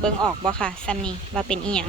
เบิ่งออกบ่ค่ะซัมนี่ว่าเป็นอีหยัง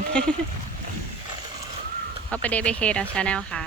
เขาไปได้ไปเคดชาแนลค่ะ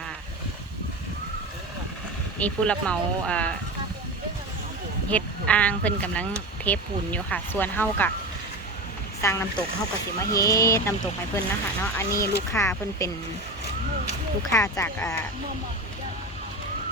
นี่ผู้รับเหมาเฮ็ดอ่างเพิ่นกำลังเทปูนอยู่ค่ะ ส่วนเฮากะสร้างน้ำตกเฮาก็สิมาเฮ็ดน้ำตกให้เพิ่นนะคะเนาะอันนี้ลูกค้าเพิ่นเป็นลูกค้าจาก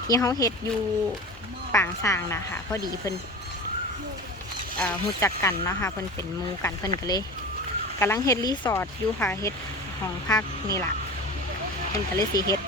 ที่เฮาเฮ็ดอยู่ปางสร้างนะคะพอดีเพิ่น หูจักกันเนาะคะเพิ่นเป็นมูกันเพิ่นก็เลยกำลังเฮ็ดรีสอร์ทอยู่ค่ะเฮ็ดห้องพักนี่แหละเพิ่นก็เลยสิเฮ็ด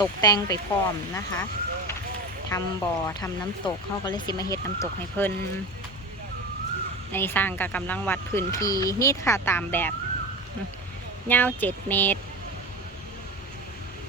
ตกแต่งไปพร้อมนะคะทำบ่อทำน้ำตกเขาก็เลยสิมาเฮ็ดน้ำตกให้เพิ่นในสร้างก็กำลังวัดพื้นที่นี่ค่ะตามแบบยาวเจ็ดเมตร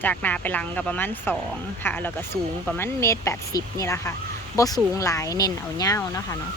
จากนาไปหลังก็ประมาณสองค่ะ แล้วก็สูงประมาณเมตรแปดสิบนี่แหละค่ะบ่สูงหลายเน้นเอาเง่าเนาะค่ะเนาะ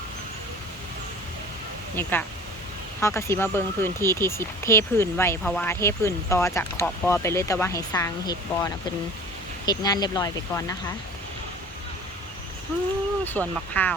นี่ก็เขากระสีมาเบิงพื้นที่ที่สิเทพื้นไว้เพราะว่าเทพื้นต่อจากขอบบอไปเลยแต่ว่าให้สร้างเห็ดบอนะเพิ่นเห็ดงานเรียบร้อยไปก่อนนะคะสวนมะพร้าว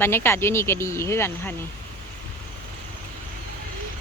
บรรยากาศอยู่นี่ก็ดีขึ้นกันค่ะนี่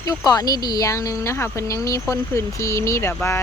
อยู่เกาะนี่ดีอย่างหนึ่งนะคะเพิ่นยังมีคนพื้นที่มีแบบว่า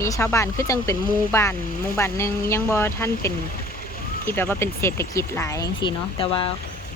มีชาวบ้านคือจังเป็นหมู่บ้านหมู่บ้านหนึ่งยังบ่ท่านเป็นที่แบบว่าเป็นเศรษฐกิจหลายอย่างสิเนาะแต่ว่า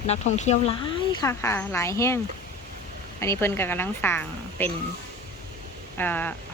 นักท่องเที่ยวหลายค่ะค่ะ หลายแห้ง อันนี้เพิ่นก็กำลังสร้างเป็น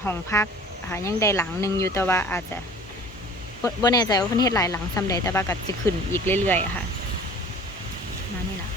ห้องพักค่ะยังได้หลังหนึ่งอยู่แต่ว่าอาจจะบ่บแน่ใจว่าเพิ่นเฮ็ดหลายหลังซำใดแต่ว่าก็จะขึ้นอีกเรื่อยๆค่ะนั่นนี่ล่ะ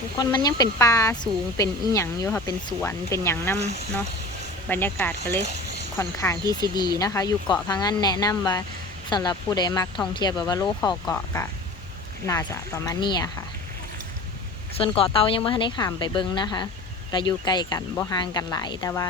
ทุกคนมันยังเป็นป่าสูงเป็นอีหยังอยู่ค่ะเป็นสวนเป็นหยังนํเนาะบรรยากาศก็เลยค่อนข้างที่สิดีนะคะ อยู่เกาะพังงานแนะนำว่าสำหรับผู้ใดมักท่องเที่ยวแบบว่าโลคอเกาะก็ น่าจะประมาณนี้ค่ะ ส่วนเกาะเตายังไม่ทันได้ขามไปเบิ้งนะคะก็อยู่ใกล้กันบ่ห่างกันหลายแต่ว่า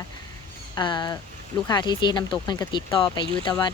ลูกค้าที่ซีน้ำตกเพิ่นก็ติดต่อไปอยู่แต่ว่า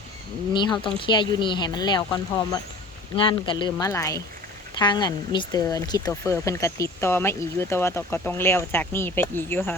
นี่เขาต้องเคลียร์อยู่นี่ให้มันแล้วก่อนพอมางานก็เริ่มมาหลายทางอันมิสเตอร์คิโตเฟอร์เพิ่นก็ติดต่อมาอีกอยู่แต่ว่าตก็ต้องแล้วจากนี่ไปอีกอยู่ค่ะ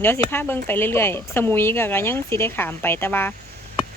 เดี๋ยวสิพาเบิ่งไปเรื่อยๆ สมุยก็กยังสิได้ขามไปแต่ว่า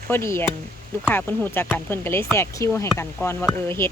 พอดีอันลูกค้าเพิ่นฮู้จักกันเพิ่นก็เลยแทรกคิวให้กันก่อนว่าเออเฮ็ด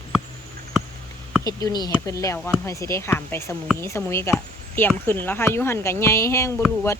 เฮ็ดอยู่นี่ให้เพิ่นแล้วก่อนค่อยสิได้ขามไปสมุย สมุยก็เตรียมขึ้นแล้วค่ะยู่หันก็ใหญ่แห้งบรูว่า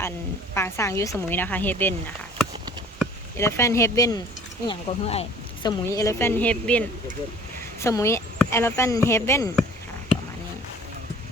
อันปางสร้างยู่สมุยนะคะเฮเบนนะคะ Elephant Heaven อหยังก็คือไอสมุย Elephant Heaven สมุย Elephant Heaven ค่ะประมาณนี้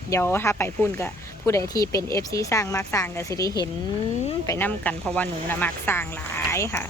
เดี๋ยวถ้าไปพูนก็ผู้ใดที่เป็น FC สร้างมักสร้างก็สิได้เห็นไปนํกันเพราะว่าหนูนะมักสร้างหลายค่ะ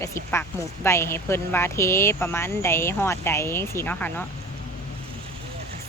ก็สิปักหมุดใบให้เพิ่นว่าเทประมาณใดหอดใดจังซี่เนาะค่ะเนาะ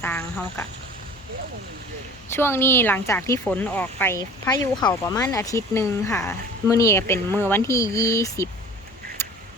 สร้างเฮากะช่วงนี้หลังจากที่ฝนออกไปพายุเขาประมาณอาทิตย์หนึ่งค่ะ มื้อนี้ก็เป็นมื้อวันที่ยี่สิบ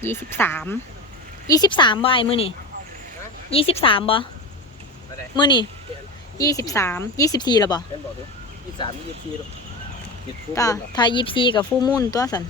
ยี่สิบสามยี่สิบสามบ่ายมื้อนี่ยี่สิบสามบ่มื้อนี่ยี่สิบสามยี่สิบสี่แล้วบ่เป็นบอกดูยี่สามยี่สี่ลูกติดทุกก็คนเหรอถ้ายี่สิบสี่กับฟูมูนตัวสัน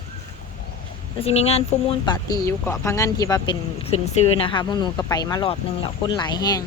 มันจะมีงานฟูมูนปาร์ตี้อยู่เกาะพังงานที่ว่าเป็นขึ้นซื้อนะคะพวกหนูก็ไปมารอบหนึงแล้วคนหลายแห้ง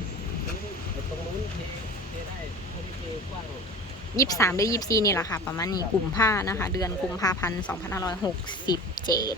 ยี่สิบสามหรือยี่สิบสี่นี่แหละค่ะ ประมาณนี้กลุ่มผ้านะคะ เดือนกุมภาพันธ์สองพันห้าร้อยหกสิบเจ็ด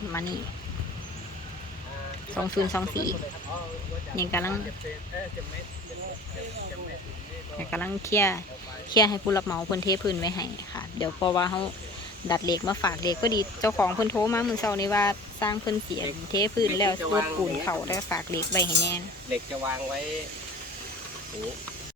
ประมาณนี้สองศูนย์สองสี่ยังกำลังยังกำลังเคลียร์เคลียร์ให้ผู้รับเหมาเพิ่นเทพื้นไว้ให้ค่ะ เดี๋ยวเพราะว่าเขา ดัดเหล็กมาฝากเหล็กก็ดีเจ้าของเพิ่นโทรมามือเช้านี้ว่าสร้างเพิ่นเสียเทพื้นแล้วรถปูนเขาได้ฝากเหล็กไว้ให้แน่นเหล็กจะวางไว้อย่างนี้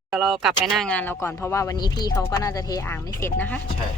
เดี๋ยวเรากลับไปหน้างานเราก่อนเพราะว่าวันนี้พี่เขาก็น่าจะเทอ่างไม่เสร็จนะคะ ใช่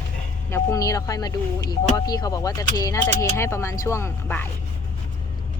เดี๋ยวพรุ่งนี้เราค่อยมาดูอีกเพราะว่าพี่เขาบอกว่าจะเทน่าจะเทให้ประมาณช่วงบ่าย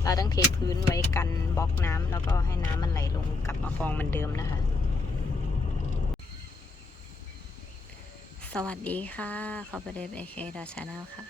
เราต้องเทพื้นไว้กันบล็อกน้ำแล้วก็ให้น้ำมันไหลลงกลับมากองเหมือนเดิมนะคะ สวัสดีค่ะขอประเด็นเอเคดาชาแนลค่ะ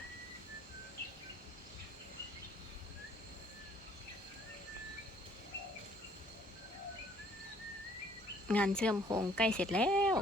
งานเชื่อมโครงใกล้เสร็จแล้ว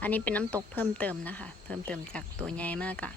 อันนี้เป็นน้ำตกเพิ่มเติมนะคะ เพิ่มเติมจากตัวใหญ่มากอะ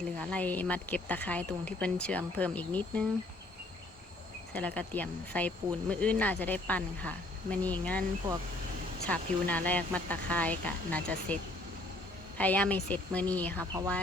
เหลืออะไรมัดเก็บตะไคร้ตรงที่เป็นเชื่อมเพิ่มอีกนิดนึง สร็จแล้วก็เตรียมใส่ปูนมืออื่นน่าจะได้ปั่นค่ะมันนี่งานพวกฉาบผิวหนาแรกมัดตะคร้กะน่าจะเสร็จพยายามไม่เสร็จมือนี้ค่ะ เพราะว่า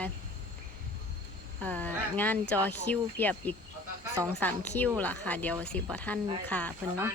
เอ่องานจอคิวเพียบอีกสองสามคิวล่ะค่ะ เดี๋ยวสิบท่านลูกค้าเพิ่นเนาะ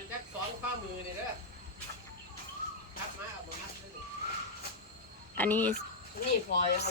อันนี้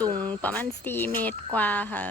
สูงประมาณสี่เมตรกว่าค่ะ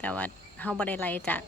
แต่ว่าเฮาบ่ได้ไล่จาก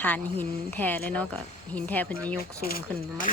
ฐานหินแท้เลยเนาะก็หินแท้เพิ่นจะยกสูงขึ้นประมาณ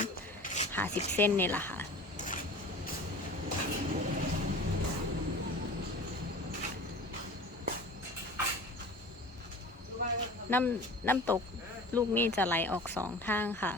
ห้าสิบเส้นนี่แหละค่ะ น้ำน้ำตกลูกนี่จะไหลออกสองทางค่ะ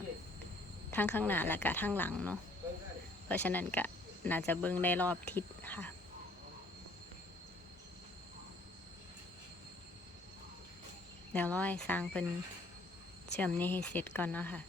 ทางข้างหน้าและก็ทางหลังเนาะ เพราะฉะนั้นก็น่าจะเบิ่งได้รอบทิศค่ะ ดี๋ยวร้อยสร้างเป็นเชื่อมนี้ให้เสร็จก่อนเนาะค่ะ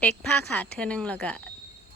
เด็กผ้าขาดเธอหนึ่งแล้วก็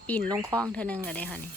ปีนลงคลองเธอหนึ่งก็ได้ค่ะนี่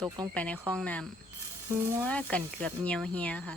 ตกลงไปในคลองน้ำหัวกันเกือบเหี่ยวเฮียค่ะ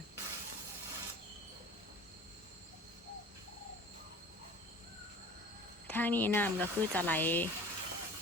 างนี้น้ำก็คือจะไหล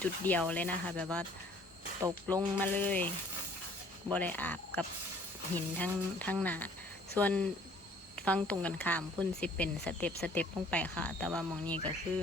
จุดเดียวเลยนะคะ แบบว่าตกลงมาเลยบ่ได้อาบกับหินทั้งทั้งหนา ส่วนฟังตรงกันข้ามพุ่นสิเป็นสเต็ปสเต็ปลงไปค่ะ แต่ว่ามองนี้ก็คือ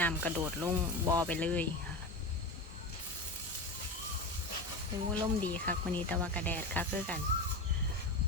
น้ำกระโดดลงบอไปเลยค่ะโอ้ล่มดีค่ะวันนี้ต่ว่ากระแดดค่ะคือกัน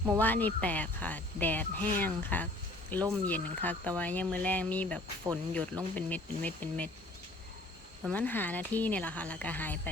เมื่อวานนี่แปลกค่ะ แดดแห้งค่ะ ล่มเย็นค่ะแต่ว่ายังมือแรงมีแบบฝนหยดลงเป็นเม็ดเป็นเม็ดเป็นเม็ดประมาณหานาทีเนี่ยแหละค่ะแล้วก็หายไป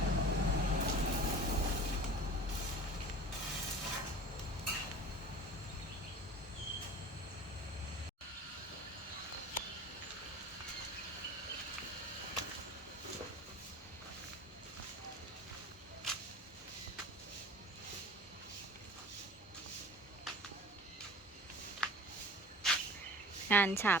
งานฉาบ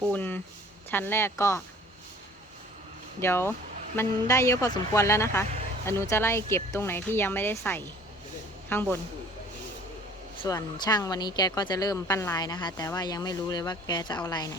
ปูนชั้นแรกก็ เดี๋ยวมันได้เยอะพอสมควรแล้วนะคะแต่หนูจะไล่เก็บตรงไหนที่ยังไม่ได้ใส่ข้างบน ส่วนช่างวันนี้แกก็จะเริ่มปั้นลายนะคะ แต่ว่ายังไม่รู้เลยว่าแกจะเอาลายไหน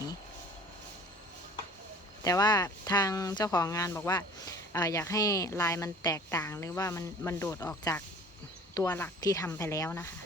แต่ว่าทางเจ้าของงานบอกว่าออยากให้ลายมันแตกต่างหรือว่ามันมันโดดออกจากตัวหลักที่ทำไปแล้วนะคะ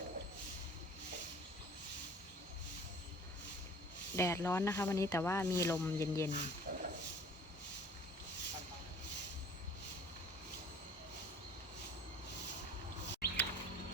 แดดร้อนนะคะ วันนี้แต่ว่ามีลมเย็นๆ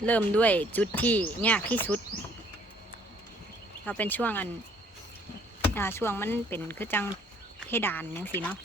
เริ่มด้วยจุดที่ยากที่สุด เราเป็นช่วงอันอช่วงมันเป็นคือจังเพดานยังสิเนาะ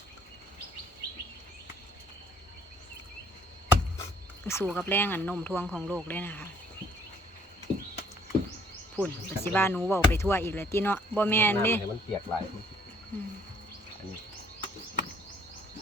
สู่กับแรงอันนมทวงของโลกด้วยนะคะ พุ่นปสิว่าหนูเว้าไปทั่วอีกแล้วติเนาะบ่แม่นเด้ำให้มันเปียกหลายอืมอันนี้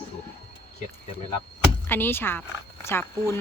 สูตรเค็ดจะไม่รับอันนี้ฉาบฉาบปูน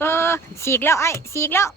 เออฉีกแล้วไอ้ฉีกแล้ว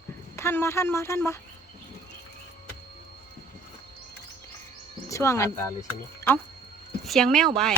ท่านบ่ท่านบ่ท่านบ่ช่วงอันตาเลยใช่ไหมเสียงแมวบ่ไอ้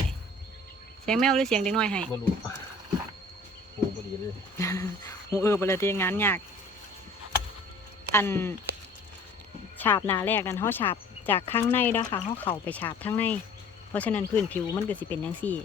เสียงแมวหรือเสียงเด็กน้อยให้ไม่รู้หูพอดีเลยหูเออบ่เลยที่งานยาก อัน ฉาบหนาแรกนั้นเขาฉาบจากข้างในเด้อค่ะเขาเข้าไปฉาบข้างใน เพราะฉะนั้นพื้นผิวมันก็สิเป็นจังซี่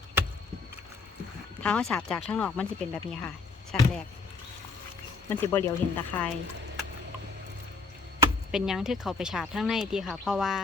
ถ้าเขาฉาบจากข้างนอกมันสิเป็นแบบนี้ค่ะชั้นแรก มันสิบ่เหลียวเห็นตะไคร่เป็นหยังที่เขาไปฉาบข้างในตีค่ะ เพราะว่า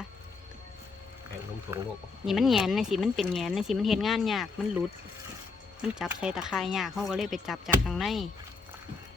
แข่งน้มถ่วงโลกนี่มันแหงนในสิมันเป็นแหงนในสิมันเห็นงานยากมันหลุด มันจับใส่ตะไคร่ยากเขาก็เลยไปจับจากข้างใน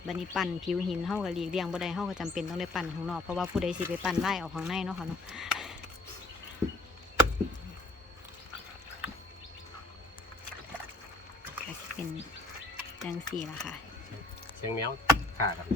บันนี้ปั่นผิวหินเขาก็หลีกเลี่ยงบ่ได้เขาก็จำเป็นต้องได้ปั่นข้างนอกเพราะว่าผู้ใดสิไปปั่นไล่ออกข้างในเนาะค่ะเนาะก็สิเป็นจังสี่ละค่ะ เสียงแมวขากัน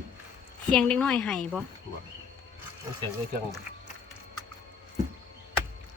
เสียงเล็กน้อยไห้บ่บ่มันเสียงด้วยเครื่องบ่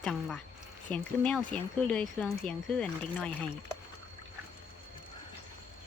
จังวะเสียงคือแมวเสียงคือเลื่อยเครื่องเสียงคืออันเด็กน้อยไห้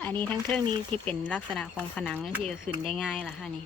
อันนี้ทั้งเทิงนี้ที่เป็นลักษณะของผนังที่ก็ขึ้นได้ง่ายละค่ะนี่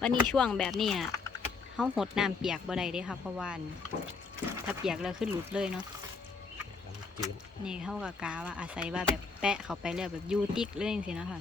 วันนี้ช่วงแบบนี้อะเขาหดน้ำเปียกบ่ได้เด้ค่ะเพราะว่าอันถ้าเปียกแล้วขึ้นหลุดเลยเนาะมันจืดนี่เขากะกาว่าอาศัยว่าแบบแปะเข้าไปแล้วแบบอยูติกเลยจริงๆนะคะ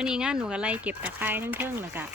มื่อนี้งานหนูก็ไล่เก็บตะไคร้ทั้งเทิงแล้วกะ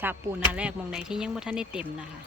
ฉาปูนาแรกมองใดที่ยังบ่ทันได้เต็มนะคะ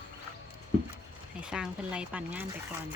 ให้สร้างเพิ่นไล่ปั่นงานไปก่อน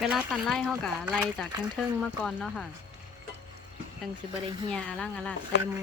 เวลาปั่นไล่เขากะไล่จากทั้งเทิงมาก่อนเนาะค่ะ จังสิบได้เฮียอลังอลาดใส่หมู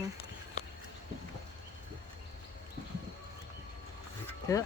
เถอะ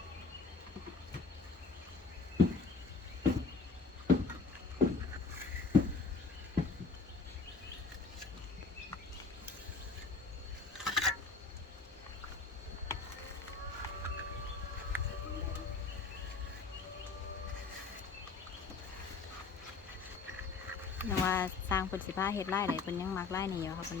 สร้างเป็นสิผ้าเฮ็ดไล่ไหนเป็นยังมักไล่นี่อยู่ค่ะเป็น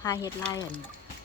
ผ้าเฮ็ดไล่อัน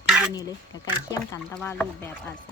ที่อยู่นี่เลยใกล้เคียงกันแต่ว่ารูปแบบอาจๆ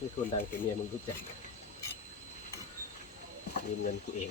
นี่คนดังเป็นเมียมึงรู้จัก มีเงินกูเอง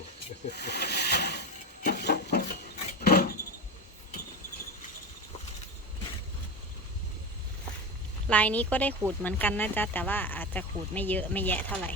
ลายนี้ก็ได้ขูดเหมือนกันนะจ๊ะ แต่ว่าอาจจะขูดไม่เยอะไม่แยะเท่าไหร่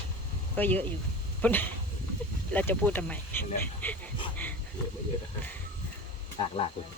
ก็เยอะอยู่เราจะพูดทำไมเนี่ยเยอะไม่เยอะหลากหลากเลย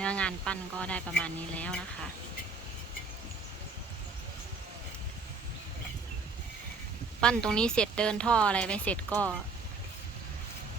นื้องานปั้นก็ได้ประมาณนี้แล้วนะคะ ปั้นตรงนี้เสร็จเดินท่ออะไรไปเสร็จก็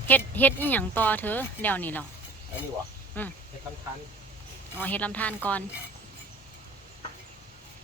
เฮ็ดเฮ็ดอีหยังต่อเธอเดี๋ยวนี้เหรออันนี้วะอืมให้ทำทานอ๋อเฮ็ดลำธารก่อน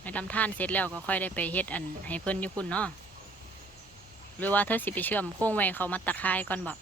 เฮ็ดลำธารเสร็จแล้วก็ค่อยได้ไปเฮ็ดอันให้เพิ่นอยู่พุ่นเนาะหรือว่าเธอสิไปเชื่อมโค้งไว้เขามาตะไคร้ก่อนบอก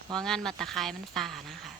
เพ ราะงานมาตะไคร้มันสานะคะ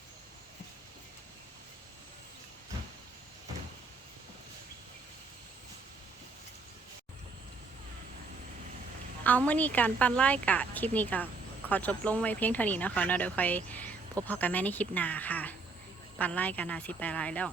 เอาเมื่อนี้การปั้นไล่กะคลิปนี้กะขอจบลงไว้เพียงเท่านี้นะคะเนาะเดี๋ยวค่อยพบพอกันแม่ในคลิปหน้าค่ะ ปั้นไล่กันนาสิไปไล่แล้ว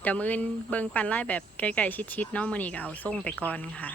เดี๋ยวมือนเบิงปั้นไล่แบบใกลๆชิดๆเนาะมื่อนี้ก็เอาส่งไปก่อนค่ะ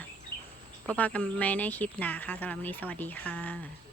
พบพอกันแม่ในคลิปหน้าค่ะสำหรับวันนี้สวัสดีค่ะ